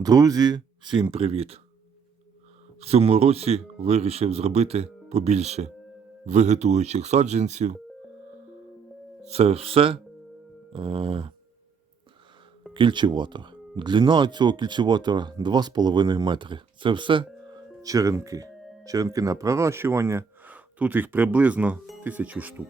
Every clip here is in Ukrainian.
Друзі, всім привіт! В цьому році вирішив зробити побільше вегетуючих саджанців. Це все е, кільчеватор. Длина цього кільчеватора 2,5 метри. Це все черенки. Черенки на пророщування. Тут їх приблизно 1000 штук.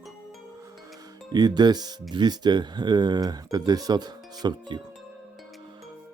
І десь 250 сортів.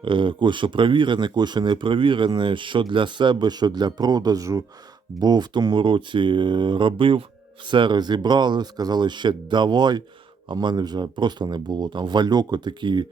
Е, Кое-що провірене, кое-що не провірене, що для себе, що для продажу. Бо в тому році е, робив, все розібрали, сказали, ще давай, а в мене вже просто не було. Там вальок, такі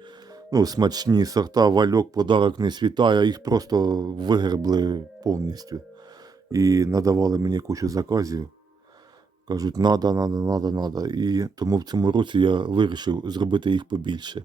ну, смачні сорта, вальок, подарок не світає, їх просто вигребли повністю. І надавали мені кучу заказів. Кажуть, надо, надо, надо, надо. І тому в цьому році я вирішив зробити їх побільше.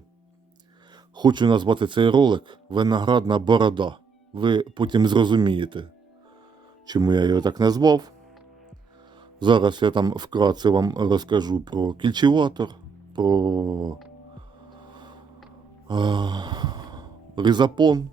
Хочу назвати цей ролик Виноградна борода. Ви потім зрозумієте, чому я його так назвав. Зараз я там вкратце вам розкажу про кільчеватор, про а, ризапон,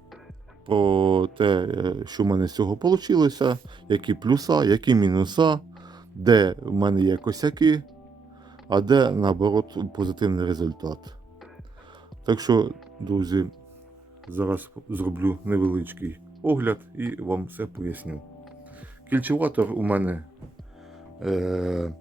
про те, що в мене з цього вийшло, які плюса, які мінуса, де в мене є косяки, а де, наоборот, позитивний результат. Так що, друзі, зараз зроблю невеличкий огляд і вам все поясню. Кільчеватор у мене е,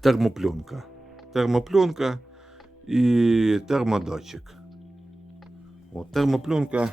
термопленка. Термопленка і термодатчик. От, термопленка,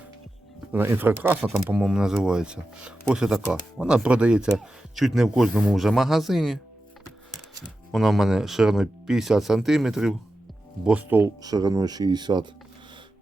вона інфракрасна там, по-моєму, називається. Ось така. Вона продається чуть не в кожному вже магазині. Вона в мене шириною 50 см, бо стол шириною 60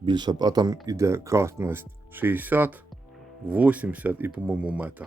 більше, а там іде кратність 60, 80 і, по-моєму, метр.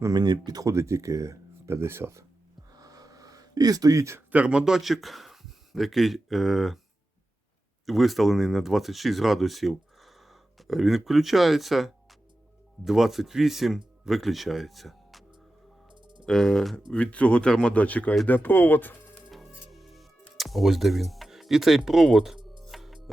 Ну, мені підходить тільки 50. І стоїть термодатчик, який е, виставлений на 26 градусів. Він включається, 28 виключається. Е, від цього термодатчика йде провод. Ось де він. І цей провод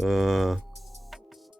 е,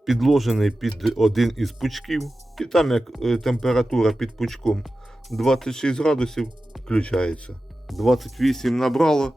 підложений під один із пучків. І там як е, температура під пучком 26 градусів включається. 28 набрало,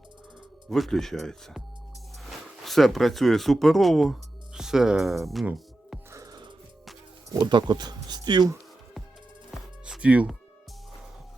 виключається. Все працює суперово, все, ну, отак от стіл, стіл.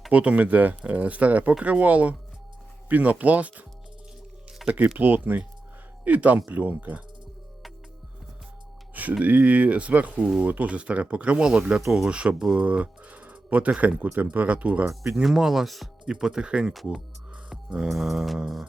Потім йде е, старе покривало, пінопласт, такий плотний, і там пленка. І зверху теж старе покривало для того, щоб е, потихеньку температура піднімалась і потихеньку е-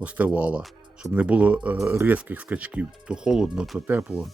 остивала, щоб не було е, різких скачків. То холодно, то тепло.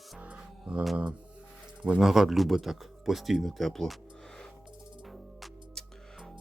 Е- виноград любить так постійно тепло.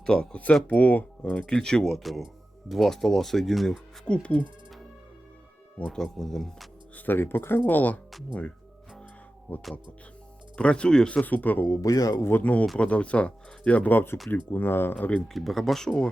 Так, оце по е, кільчеватору. Два стола соєдинив в купу. Отак вони там старі покривала. Ну і отак от. Працює все суперово, бо я в одного продавця я брав цю плівку на ринку Барабашова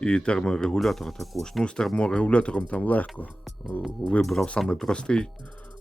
і терморегулятор також. Ну, з терморегулятором там легко. Е, Вибрав самий простий,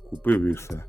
купив і все.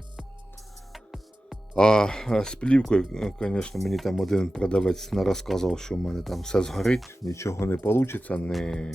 А е, з плівкою, звісно, мені там один продавець не розказав, що в мене там все згорить, нічого не вийде, не,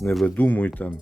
не видумуй там.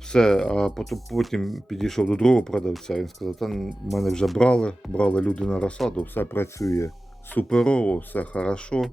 Все, а потім, підійшов до другого продавця, він сказав, та мене вже брали, брали люди на розсаду, все працює суперово, все хорошо.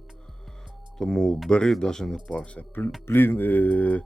Тому бери, навіть не парся. Плі, плі- е,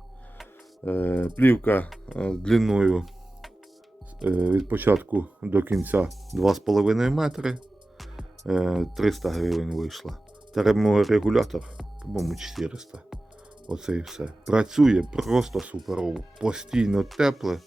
е, плівка е, длиною е, від початку до кінця 2,5 метри. Е, 300 гривень вийшла. Терморегулятор, по-моєму, 400. Оце і все. Працює просто суперово. Постійно тепле.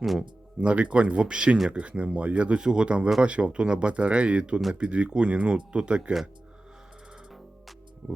Ну, нарікань взагалі ніяких немає. Я до цього там вирощував то на батареї, то на підвіконі, ну то таке.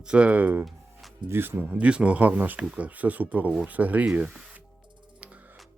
Це дійсно, дійсно гарна штука. Все суперово, все гріє.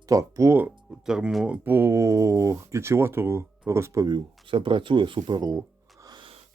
Так, по термо, по кільчеватору розповів. Все працює суперово.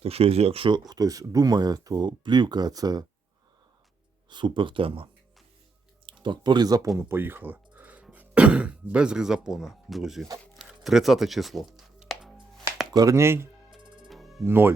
Так що, якщо хтось думає, то плівка це супер тема. Так, по різапону поїхали. Без різапона, друзі. 30 число. Корней ноль.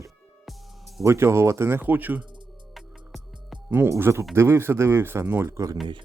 Витягувати не хочу. Ну, вже тут дивився, дивився, ноль корней.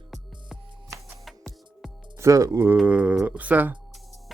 Це е, все.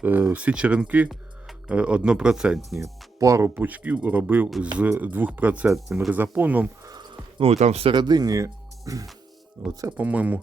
Е, всі черенки е, однопроцентні. Пару пучків робив з 2% ризапоном. Ну і там всередині, оце, по-моєму,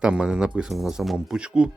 там в мене написано на самому пучку.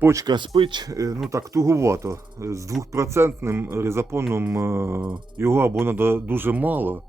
Почка спить, е, ну так, тугувато. З 2% ризапоном е, його або треба дуже мало,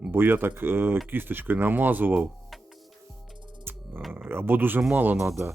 бо я так е, кісточкою намазував. Або дуже мало треба,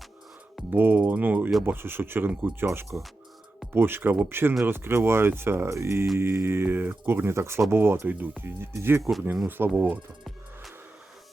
бо ну, я бачу, що черенку тяжко. Почка взагалі не розкривається і корні так слабовато йдуть. Є корні, ну слабовато.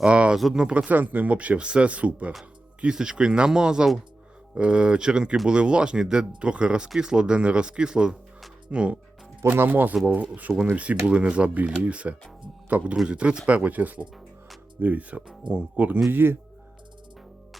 А з однопроцентним взагалі все супер. Кісточкою намазав, е, черенки були влажні, де трохи розкисло, де не розкисло. Ну, понамазував, щоб вони всі були не забілі і все. Так, друзі, 31 число. Дивіться, о, корні є.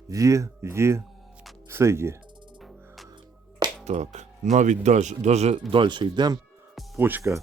Є, є, все є. Так, навіть даже, даже далі йдемо. Почка,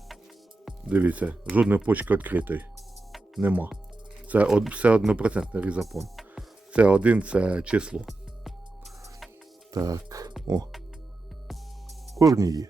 дивіться, жодної почки відкритої. Нема. Це од, все однопроцентний різапон. Це один, це число. Так, о. Корні є.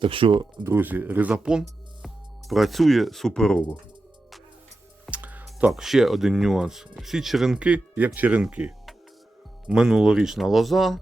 Так що, друзі, ризапон працює суперово. Так, ще один нюанс. Всі черенки, як черенки. Минулорічна лоза.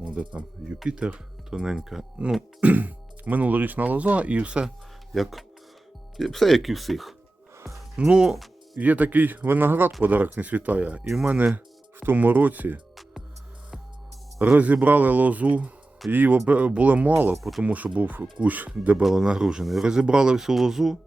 О, де там Юпітер тоненька. Ну, минулорічна лоза і все як, все як і всіх. Ну, є такий виноград, подарок не світає. І в мене в тому році розібрали лозу. Її було мало, тому що був кущ дебело нагружений. Розібрали всю лозу.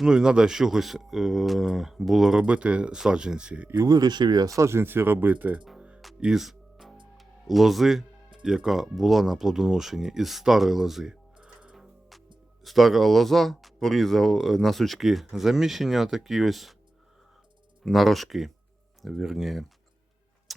Ну і треба чогось е, було робити саджанці. І вирішив я саджанці робити із лози, яка була на плодоношенні, із старої лози. Стара лоза порізав е, на сучки заміщення такі ось на рожки. Вірніше.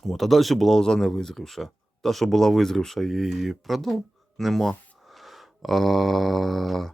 От, а далі була лоза не визрівша. Та, що була визрівша, її продав, нема. А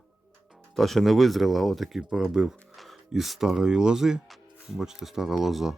та, що не визріла, отакий поробив із старої лози. Бачите, стара лоза.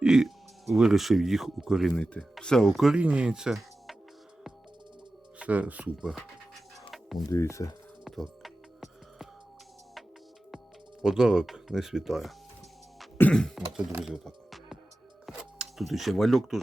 І вирішив їх укорінити. Все укорінюється. Все супер. О, дивіться. Подарок не світає. Оце, друзі, отак. Тут ще вальок теж,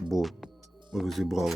бо розібрали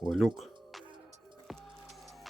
вальок.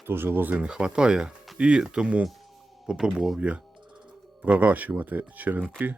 Теж лози не вистачає. І тому попробував я проращувати черенки.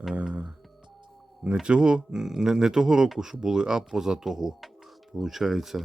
Е, Не, цього, не, не того року, що були, а поза того. Получається, е,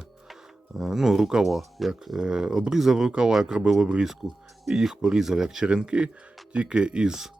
ну, рукава, як е, обрізав рукава, як робив обрізку, і їх порізав як черенки, тільки із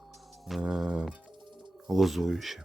е, лозою ще.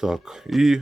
Так, і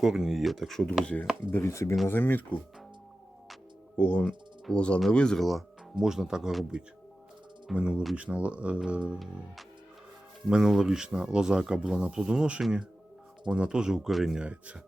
корні є. Так що, друзі, беріть собі на замітку. Кого лоза не визріла, можна так робити. Минулорічна, е, минулорічна лоза, яка була на плодоношенні, вона теж укоріняється.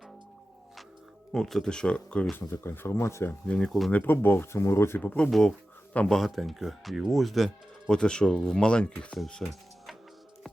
Ну, це те, що корисна така інформація. Я ніколи не пробував, в цьому році попробував. Там багатенько. І ось де. Оце що в маленьких це все.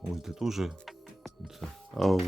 Ось де теж. Це. А в,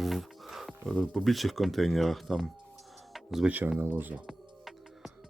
е, по більших контейнерах там звичайна лоза.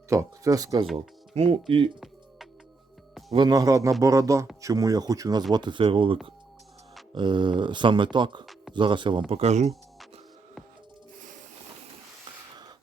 Так, це сказав. Ну і виноградна борода. Чому я хочу назвати цей ролик е, саме так. Зараз я вам покажу.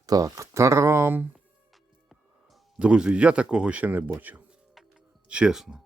Так, тарам. Друзі, я такого ще не бачив. Чесно.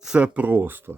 Це просто.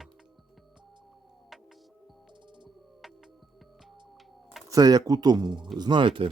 Це як у тому, знаєте,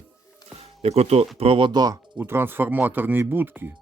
як ото провода у трансформаторній будці,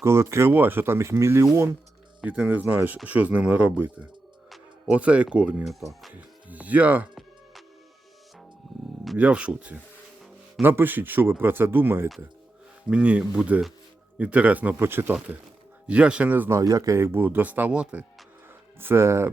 коли відкриваєш, а там їх мільйон, і ти не знаєш, що з ними робити. Оце і корні отак. Я. Я в шоці. Напишіть, що ви про це думаєте. Мені буде інтересно почитати. Я ще не знаю, як я їх буду доставати. Це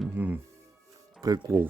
прикол.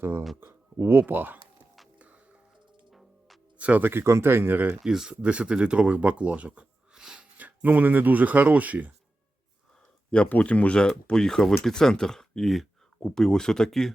Так. Опа. Це Це такі контейнери із 10-літрових баклажок. Ну, вони не дуже хороші. Я потім уже поїхав в епіцентр і купив ось отакі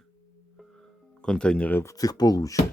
контейнери. В цих получше.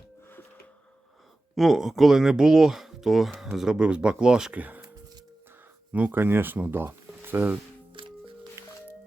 Ну, коли не було, то зробив з баклажки. Ну, звісно, да. Це.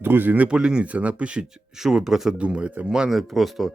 Друзі, не полініться, напишіть, що ви про це думаєте. У мене просто.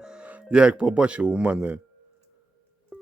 Я як побачив, у мене.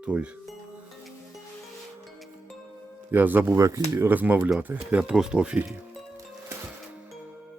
Той. Я забув, як розмовляти. Я просто офігів.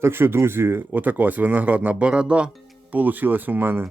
Так що, друзі, отака ось виноградна борода получилась у мене.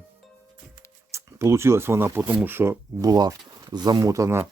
Получилась вона тому, що була замотана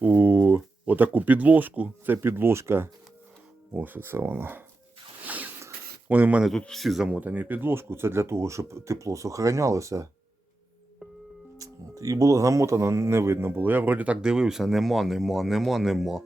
у отаку підложку. Це підложка. Ось оце вона. Вони в мене тут всі замотані підложку. Це для того, щоб тепло сохранялося. І було замотано, не видно було. Я вроді так дивився, нема, нема, нема, нема.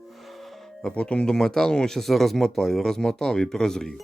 А потім думаю, та ну зараз розмотаю. Розмотав і прозрів.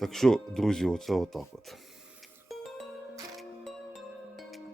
Так що, друзі, оце отак от.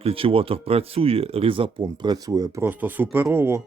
Кільчеватор працює, різапон працює просто суперово.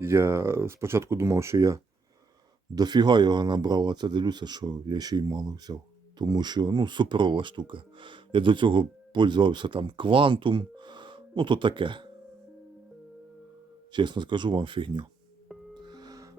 Я спочатку думав, що я дофіга його набрав, а це дивлюся, що я ще й мало взяв. Тому що ну, суперова штука. Я до цього пользувався там квантум. Ну, то таке. Чесно скажу вам фігню.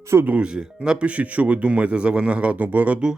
Все, друзі, напишіть, що ви думаєте за виноградну бороду.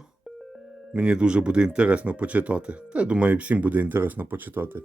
Мені дуже буде інтересно почитати. Та я думаю, всім буде інтересно почитати.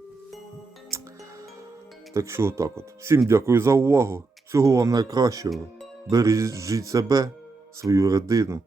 Так що отак от. Всім дякую за увагу. Всього вам найкращого. Бережіть себе, свою родину.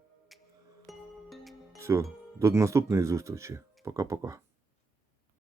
Все, до наступної зустрічі. Пока-пока.